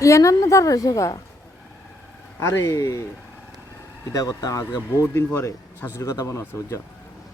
তার রয়েছে গা। আরে কিতা করতাম আজকে বহুত দিন পরে শাশুড়ির কথা মনে হচ্ছে বুঝছ?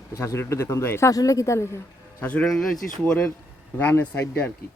তো শাশুড়ি একটু দেখতাম যাই শাশুড়ি কি তালিছে শাশুড়ি রয়েছি শুয়ারের রানের সাইডটা আর কি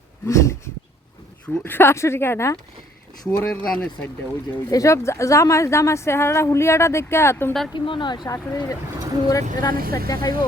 শাশুড়ি খায় না? শুয়ারের রানের সাইডটা ওই যে ওই যে। এসব জা- জামাই জামাই চেহারা হুলিয়াটা দেখে তোমার কি মনে হয় শাশুড়ি রানের সাইডটা খাইবো?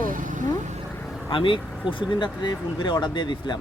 আমি পরশু দিন রাত্রে ফোন করে অর্ডার দিয়ে দিয়েছিলাম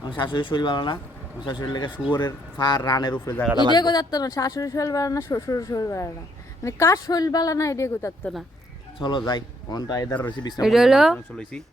আমার শাশুড়ি শরীর ভালো না। শাশুড়ির লেগে শুয়ারের ফার রানের উপরে জায়গাটা এটাই লাগবে। না শাশুড়ি শরীর বেড়া না শ্বশুর শরীর বেড়া না? মানে কার শরীর বেলা না এটাই গোতারতো না চলো যাই অনটা এদার রয়েছে বিশ্রাম এটা হলো?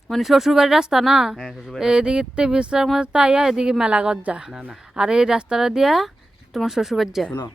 মানে শ্বশুর রাস্তা না? হ্যাঁ এদিকে তে বিশ্রাম তাই এদিকে মেলা গজ্জা। আর এই রাস্তাটা দিয়া তোমার শ্বশুর বাড়ি যা শুনো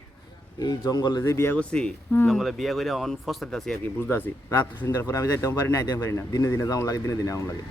এই জঙ্গলে যে বিয়া করছি জঙ্গলে বিয়া করে অন ফস্তাতে আছি আর কি বুঝতে আছি রাত সন্ধ্যার পরে আমি যাইতে পারি না আইতে পারি না। দিনে দিনে যেমন লাগে দিনে দিনে এমন লাগে।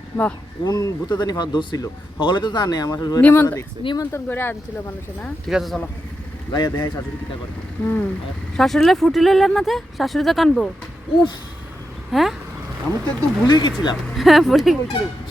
কোন ভূতে জানি দোষ ছিল। সকলে তো জানে আমার শ্বশুর দেখছে। নিমন্ত্রণ করে আনছিল মানুষে না? ঠিক আছে চলো। যাইয়া দেখাই শাশুড়ি কিটা করে। হুম। শাশুড়িলে ফুটি লইলেন না তে? শাশুড়ি তো কানবো। উফ! হ্যাঁ? আমি তো একদম ভুলে গেছিলাম। বলি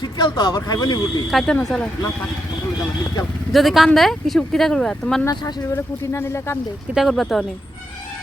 শীতকাল তো আবার খাইবো নি বুটি খাইতে না চলো। না যদি কান্দে কিছু কিতা করবা? তোমার না শাশুড়ি বলে ফুটি না নিলে কান্দে? কিতা করবা তো অনেক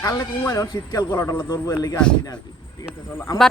কালকে কুমার যখন শীতকাল গলা টলা ধরবো এর লেগে আসি না আর কি। ঠিক আছে চলো। আমার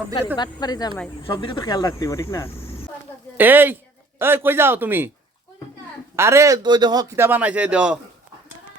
জামাই। সব দিকে তো খেয়াল রাখতে হবে ঠিক না? এই এই কই যাও তুমি? আরে ওই দেহ কিতা বানাইছে দেহ?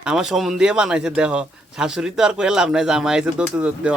আমার সম্বন্ধে বানাইছে দেহ। শাশুড়ি তো আর কয়ে লাভ নাই জামা আইছে দোতে দোতে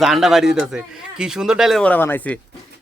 জানটা বাড়ি দিতেছে। কি সুন্দর ডালের বড়া বানাইছে।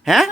হ্যাঁ?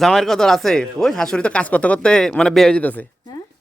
জামাইয়ের কদর আছে। ওই শাশুড়ি তো কাজ করতে করতে মানে বেয়ে যেতেছে।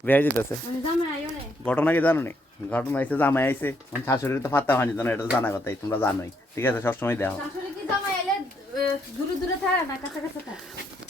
আইও নে ঘটনা কি জানো নি? ঘটনা আইছে জামাই আইছে। মানে শাশুড়ির তো ফাত্তা হয়নি জানো এটা জানা কথাই তোমরা জানোই। ঠিক আছে সবসময় দেখো। শাশুড়ি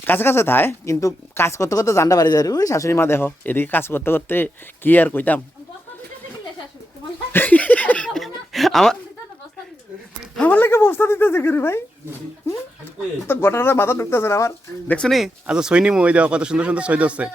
কাছে কাছে থায়? কিন্তু কাজ করতে করতে জানটা বাড়ি যায়। ওই শাশুড়ি মা দেখো এদিকে কাজ করতে করতে কি আর কইতাম? শাশুড়ি? আমার আমার লাগে বস্তা দিতেছে করে ভাই? তো ঘটনাটা মাথা ঢুকতেছে না আমার। দেখছ নি? আচ্ছা সৈনি ওই দেওয়া কত সুন্দর সুন্দর সই দিচ্ছে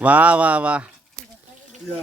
বাহ বাহ বাহ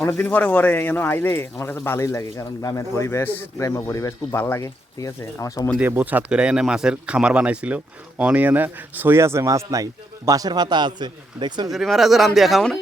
অনেকদিন পরে পরে যেন আইলে আমার কাছে ভালোই লাগে কারণ গ্রামের পরিবেশ গ্রাম্য পরিবেশ খুব ভালো লাগে ঠিক আছে আমার সম্বন্ধে বোধ সাত করে এনে মাছের খামার বানাইছিল অনি এনে সই আছে মাছ নাই বাঁশের পাতা আছে দেখছেন যদি মারা রান দিয়া খাও না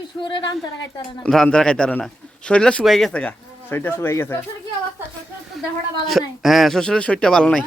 রান তারা খাইতারে না শরীরটা শুকাই গেছে গা শরীরটা শুকাই গেছে হ্যাঁ শ্বশুরের শরীরটা ভালো নাই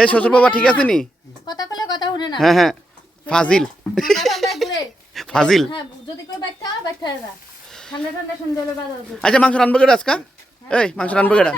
এই শ্বশুর বাবা ঠিক আছে নি হ্যাঁ হ্যাঁ ফাজিল। ফাজিল? হ্যাঁ আচ্ছা মাংস রানবো কেডা আজকা? এই মাংস রানবো না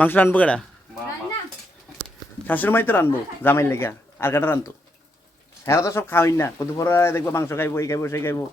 মাংস রানবো জানি শাশুড়ি মাই তো রানবো জামাই লেগে। আর কাটা রানতো? হ্যাঁ তো সব খাওয়াই না। কত পরে দেখব মাংস খাইবো এই খাইবো সেই খাইবো।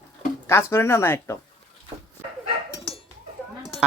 কাজ করে না না একটা?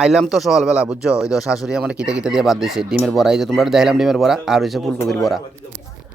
আইলাম তো সকালবেলা বুঝছ? ওই তো শাশুড়ি আমার কিতে কিতে দিয়ে বাদ দিছে। ডিমের বড়া এই যে তোমরা দেখলাম ডিমের বড়া আর হয়েছে ফুলকপির বড়া।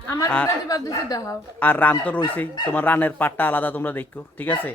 আমার যদি বাদ দিতে দেখাও। আর রান তো রয়েছেই তোমার রানের পাটটা আলাদা তোমরা দেখো ঠিক আছে?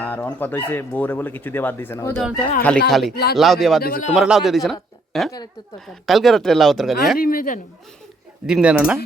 আর অন কত হয়েছে বউরে বলে কিছু দিয়ে বাদ দিছে না খালি খালি। লাউ দিয়ে বাদ দিছে। তোমার লাউ দিয়ে দিছে না? হ্যাঁ? কালকে রাত্রে লাউ তরকারি হ্যাঁ? ডিমে দেন না?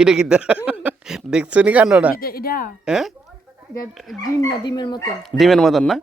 এটা কি দেখছ নি কান্ড না এটা এটা হ্যাঁ? না ডিমের মতন। ডিমের মতন না?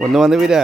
বন্ধু বান্ধবীরা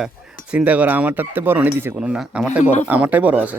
চিন্তা করো আমারটাতে বড় নেই দিছে কোনো না আমারটাই বড় আমারটাই বড় আছে।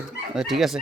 ঠিক আছে?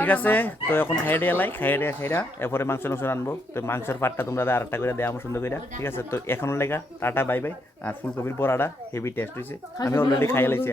ঠিক আছে তো এখন খাইয়ে দিয়ে লাই খাইয়ে দিয়ে খাইরা এরপরে মাংস মাংস আনব তো মাংসের পাটটা তোমরা আর একটা করে দেওয়া আমার সুন্দর করে ঠিক আছে? তো এখন লেগা টাটা বাই বাই। আর ফুলকপির বড়াটা হেভি টেস্ট হয়েছে আমি অলরেডি খাইয়ে লাইছি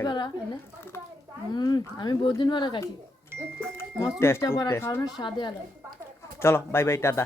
আমি বহুদিন পরে খাইছি। টেস্ট চলো বাই বাই টাটা।